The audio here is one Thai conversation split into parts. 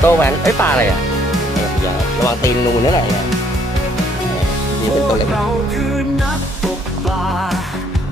โตแหวนเอ้ยปลาอะไรอะเอออย่าระวังตีนนูนนั่นแหละเนี่ยนี่เป็นตัวเล็กเราคือนักตกปลา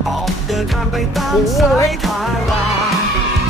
ออกเดินทางไปตามสายทารา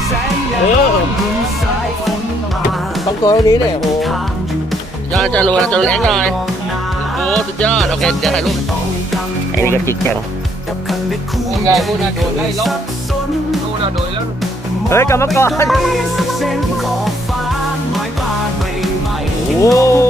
แสงยามรุ่งสายฝนมาต้องตัวเท่านี้เนี่ยโอ้โหทางอยู่ยอดจะนูนจะนูนเอ็กซ์หน่อยโอ้สุดยอดโอเคเดี๋ยวถ่ายรูปต้องยังไอ้นี่ก็จิกจังกับคันเล็กคู่ยังไงพูดนะโดนไล่ลบสับสนดูนะโดยแล้วเฮ้ยกลับมาก่อ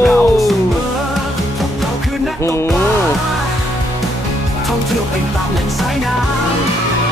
เราเสมอพวกเราคือนักตกปลาท่องเที่ยวไปตามแหล่งสายน้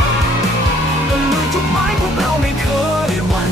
ำตะลุยทุกไม้พวกเราไม่เคยหวัน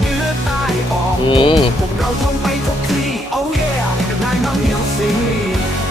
เหนื้อใต้ออกอืม พวกเราท่องไปทุกที่ oh yeah กับนายมังเหียวสิ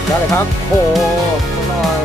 ได้เลยครับ โอ้โหนอน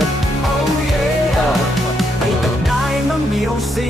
oh yeah ไปกับนายมังเหียวสิ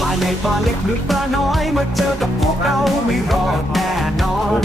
ปลาในปลาเล็กหรือปลาน้อยมาเจอกับพวกเราไม่รอดแน่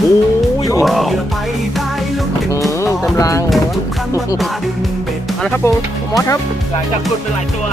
โอ้ยโยนเรือไปได้ลุ้นกันอืมเต็มรางเลยวะทุกครั้งเมื่อปลาดึงเบ็ดเอาละครับผมมอสครับหลังจากคุณเป็นหลายตัว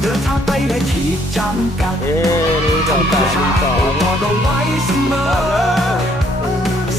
เดินทางไปได้ที่จำกัดเอ้ยนี่สองสามนี่สองรอเราไว้เสมอ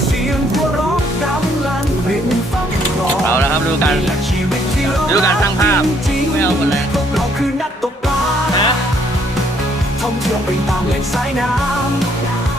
เสียงหัวเราะดังลั่นเพลงฟังรอเอาละครับดูกันชีวิตที่เราดูการสร้างภาพจริงๆไม่เอาคนแรงพวกเราคือนักตกปลานะท่องเที่ยวไปตามแหล่งสายน้ำ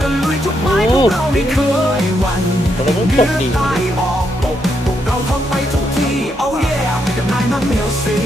ตะลุยทุกไม้พวกเราไม่เคยหวั่นตรงนี้มันตกดีใต้ออกตกพวกเราท่องไปทุกที่ oh yeah ไปกับนายน้ำเมียวสี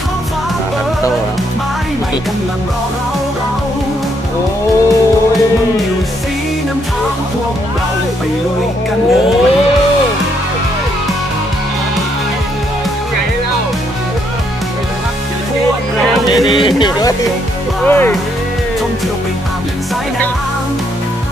ท้องฟ้าเปิดไม้ใหม่กำลังรอเราเราโอ้มึงอยู่สีน้ำทางพวกเราไปลุยกันเลยใหญ่แล้วดีดีด้วยเฮ้ยท่องเที่ยวไปตามแหล่งสายน้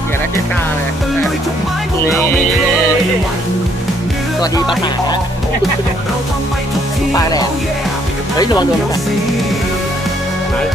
อย่าได้เจ็บตาเลยำตะลุยทุกไม้พวกเราไม่เคยสวัสดีปัญหาเราไปทุกที่ตายแล้วเฮ้ยระวังโดนนะสี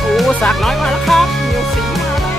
โอ้สักน้อยมาแล้วครับเมียวสีมาแล้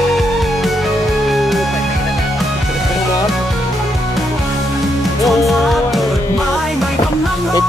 ว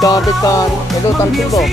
ก่อนไปก่อนไปดูตอนขึ้นบก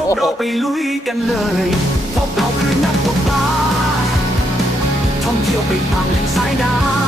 พวกเราไปลุยกันเลยพวกเราคือนักตกปลาท่องเที่ยวไปตามแหล่งสายน้ำตะลุยทุกไม้พว